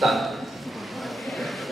Так.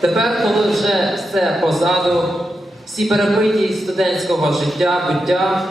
Тепер, коли вже все позаду, всі перебиті студентського життя, буття,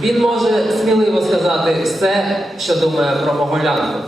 він може сміливо сказати все, що думає про Могилянку.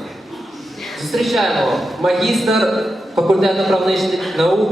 Зустрічаємо магістр факультету правничних наук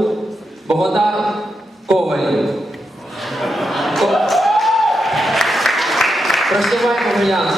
Богодар Ковалів. Ко- Прощавай, Могилянко.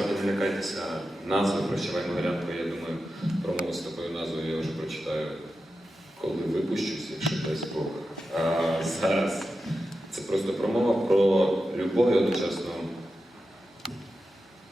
Насправді не лякайтеся назви Прощавай Могилянко, я думаю, промову з такою назвою я вже прочитаю, коли випущусь, якщо дасть Бог. А зараз це просто промова про любов і одночасно,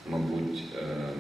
мабуть, ем,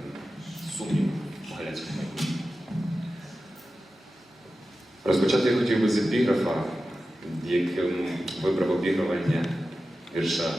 сумнів в Могилянському майбутньому. Розпочати я хотів би з епіграфа, яким вибрав обігрування вірша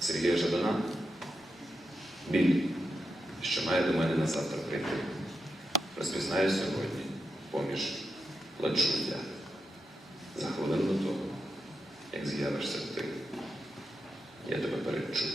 Сергія Жадана. Біль, має до мене на завтра прийти. Розпізнаю сьогодні поміж плачу я за хвилину до того, як з'явишся ти. Я тебе передчую.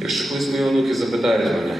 Якщо колись мої онуки запитають мене,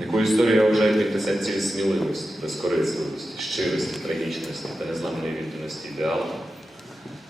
яку історію я вважаю квінтесенцією сміливості, безкорисливості, щирості, трагічності та незламної відданості ідеалам,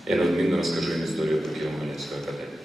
я неодмінно розкажу їм історію про Києво-Могилянську академію.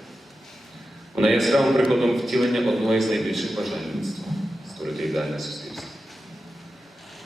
Вона є яскравим прикладом втілення одного із найбільших бажань людства створити ідеальне суспільство.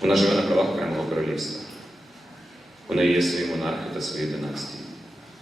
Вона живе на правах окремого королівства. У неї є свої монархи та свої династії.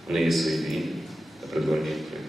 У неї є свої війни та придворні інтриги.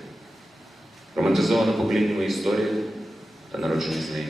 Романтизована поколіннями історія та народжені з неї.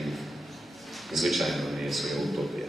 І, звичайно, в неї є своя утопія.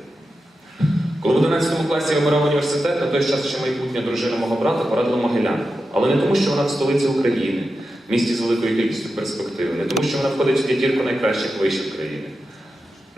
Коли в 11 класі я обирав університет, на той час ще майбутня дружина мого брата порадила Могилянку. Але не тому, що вона в столиці України, місті з великою кількістю перспектив, не тому, що вона входить в п'ятірку найкращих вишів країни,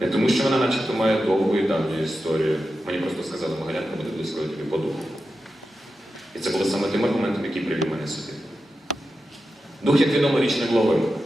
не тому, що вона начебто має довгу і давню історію. Мені просто сказали, Могилянка буде близькою тобі по духу. І це було саме тим аргументом, який привів мене сюди. Дух, як відомо, річ не вловив.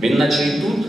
Він наче і тут,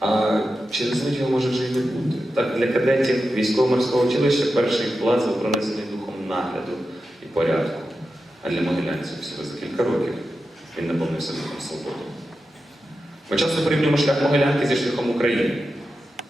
а через мить його може вже й не бути. Так, для кадетів військово-морського училища перший клас був пронесений духом нагляду і порядку. А для могилянців всього за кілька років він наповнився духом свободи. Ми часто порівнюємо шлях Могилянки зі шляхом України.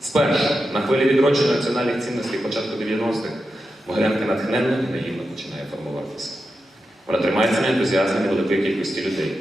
Спершу, на хвилі відродження національних цінностей початку 90-х, Могилянка натхненно і наївно починає формуватися. Вона тримається на ентузіазмі невеликої кількості людей,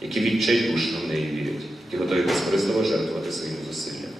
які відчайдушно в неї вірять, які готові безкорисливо жертвувати своїми зусиллями,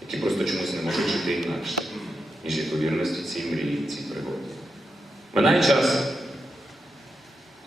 які просто чомусь не можуть жити інакше, ніж від повірності цій мрії, цій пригоді. Минає час,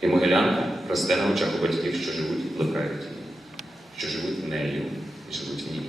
і Могилянка росте на очах у батьків, що живуть плекають її, що живуть нею і живуть в ній.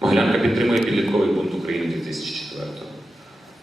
Могилянка підтримує підлітковий бунт України 2004-го.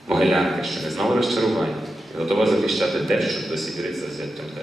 Могилянка, що не знала розчарувань, і готова захищати те, що досі віриться взяттям та.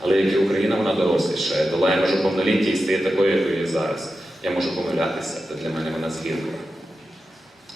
Але як і Україна, вона дорослішає, долає межу повноліття і стає такою, якою є зараз. Я можу помилятися, та для мене вона згіркова.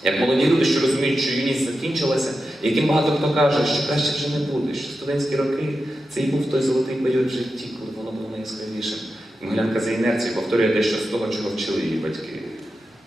Як молоді люди, що розуміють, що юність закінчилася, яким багато хто каже, що краще вже не буде, що студентські роки це і був той золотий період в житті, коли воно було найяскравішим. Могилянка за інерцією повторює дещо з того, чого вчили її батьки.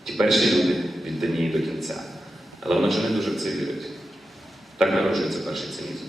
Ті перші люди віддані їй до кінця. Але вона вже не дуже в це вірить. Так народжується перший цинізм.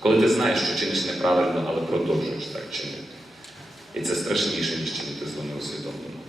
Коли ти знаєш, що чиниш неправильно, але продовжуєш так чинити. І це страшніше, ніж чинити зло неусвідомлено.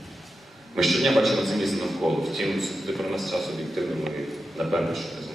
Ми щодня бачимо цинізм навколо, втім, судити про нас час об'єктивно ми напевно, що не.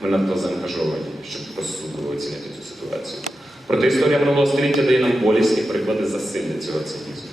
Ми надто заангажовані, щоб розсудливо оцінити цю ситуацію. Проте історія минулого століття дає нам болісні приклади засилля цього цинізму.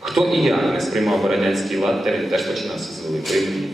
Хто і як не сприймав радянський лад, та теж починався з великої мрії,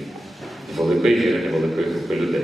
великої віри невеликої групи людей.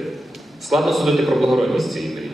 Складно судити про благородність цієї мрії.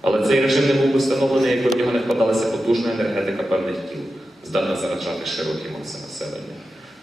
Але цей режим не був би встановлений, якби в нього не вкладалася потужна енергетика певних тіл, здатна заражати широкі маси населення.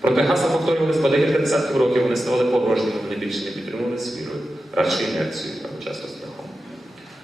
Проте гасла повторювалися по декілька десятків років, вони ставали порожніми, вони більше не підтримувалися вірою, радше інерцією або часто страхом.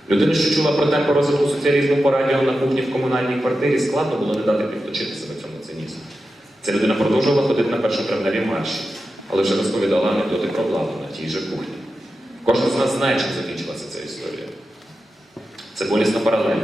Людину, що чула про темпи розвитку соціалізму по радіо на кухні в комунальній квартирі, складно було не дати підточити себе цьому цинізму. Ця людина продовжувала ходити на першотравневі марші, але вже розповідала анекдоти про владу на тій же кухні. Кожен з нас знає, чим закінчилася ця історія. Це болісна паралель,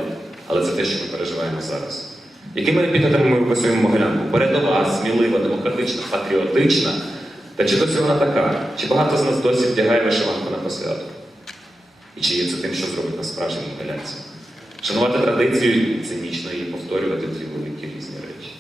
Але це те, що ми переживаємо зараз. Якими епітетами ми виписуємо Могилянку? Передова, смілива, демократична, патріотична. Та чи досі вона така? Чи багато з нас досі вдягає вишиванку на посвяту? І чи є це тим, що зробить нас справжніми могилянцями? Шанувати традицію і цинічно її повторювати дві великі різні речі.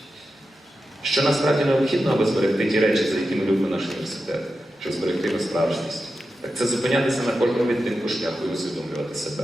Що насправді необхідно, аби зберегти ті речі, за якими любить наш університет, щоб зберегти його справжність, так це зупинятися на кожному відтинку шляху і усвідомлювати себе.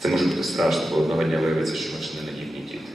Це може бути страшно, бо одного дня виявиться, що ми ж не наївні діти.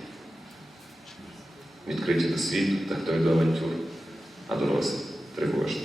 Відкриті до світу та хто й до авантюр, а дорослі, тривожні,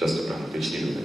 часто прагматичні люди.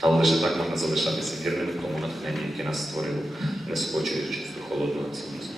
Але лише так можна залишатися вірними тому натхненню, яке нас створило, не схочуючись до холодного цинізму.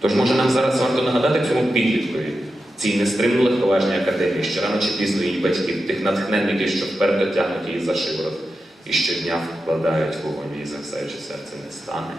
Тож, може, нам зараз варто нагадати цьому підліткові, цій нестримно легковажній академії, що рано чи пізно її батьків, тих натхненників, що вперто тягнуть її за шиворот і щодня вкладають вогонь її захисаючи серце, не стане.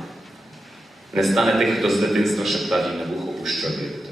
Не стане тих, хто з дитинства шептав їй на вухо, у що вірити.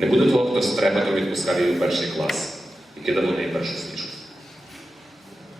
Не буде того, хто з трепетом відпускав її у перший клас і кидав у неї першу сніжку.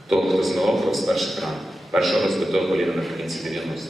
Того, хто змивав кров з перших ран, першого розбитого коліна наприкінці 90-х.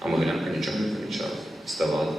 А Могилянка нічого не помічала, вставала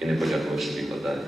і не подякувавши бігла далі.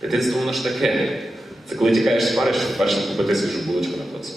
Дитинство воно ж таке. Це коли тікаєш з пари, щоб першим купити свіжу булочку на плацу.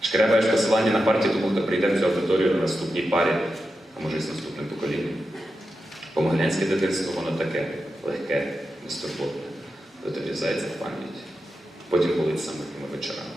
Шкрябаєш посилання на партію тому, хто прийде в цю аудиторію на наступній парі, а може і з наступним поколінням. Бо могилянське дитинство воно таке легке, безтурботне, тобі врізається в пам'ять, потім болить самотніми вечорами.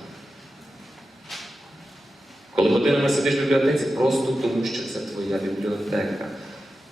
Коли годинами сидиш в бібліотеці, просто тому, що це твоя бібліотека.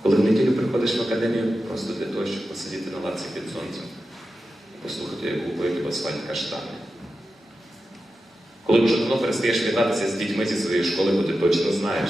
Коли в неділю приходиш в академію просто для того, щоб посидіти на лавці під сонцем і послухати, як гупають об асфальт каштани. Коли вже давно перестаєш вітатися з дітьми зі своєї школи, бо ти точно знаєш,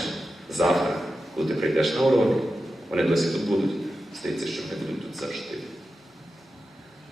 завтра, коли ти прийдеш на уроки, вони досі тут будуть. Здається, що вони будуть тут завжди.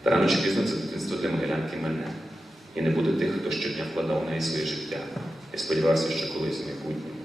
Та рано чи пізно це дитинство для Могилянки мене. І не буде тих, хто щодня вкладав у неї своє життя. Я сподівався, що колись в майбутньому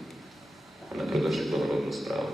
вона продовжить благородну справу.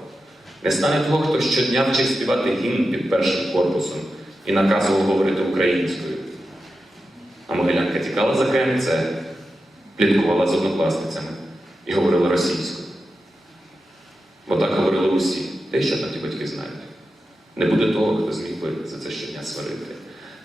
Не стане того, хто щодня вчив співати гімн під першим корпусом і наказував говорити українською. А Могилянка тікала за КМЦ, пліткувала з однокласницями і говорила російською. Бо так говорили усі, те, що там ті батьки знають. Не буде того, хто зміг би за це щодня сварити.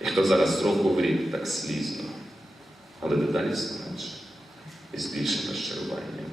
І хто зараз року в рік так слізно, але дедалі все менше і з більшим розчаруванням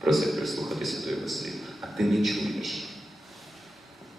просять прислухатися до його слів. А ти не чуєш.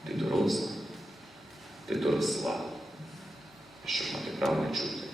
Ти доросла, ти доросла, щоб мати право не чути.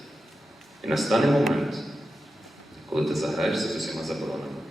І настане момент, коли ти заграєшся з усіма заборонами,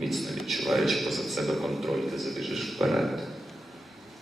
міцно відчуваючи позад себе контроль, ти забіжиш вперед,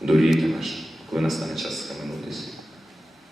дурітимеш, коли настане час схаменутися.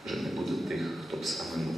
Вже не буде тих, хто б схаменув.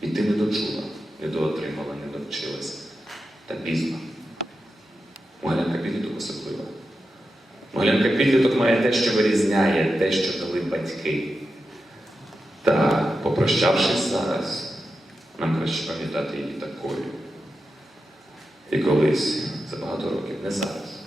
І ти не дочула, не доотримала, не довчилася. Та пізно. Могилянка підліток особлива. Могилянка підліток має те, що вирізняє, те, що дали батьки. Та, попрощавшись зараз, нам краще пам'ятати її такою. І колись, за багато років, не зараз,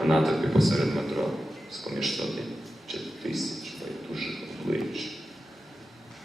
а натовпі посеред метро, з-поміж сотень чи тисяч байдужих облич.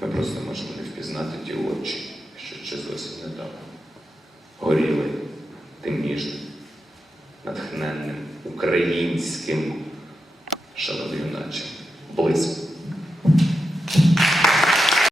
Ми просто можемо не впізнати ті очі, що ще зовсім недавно горіли тим ніжним, натхненним українським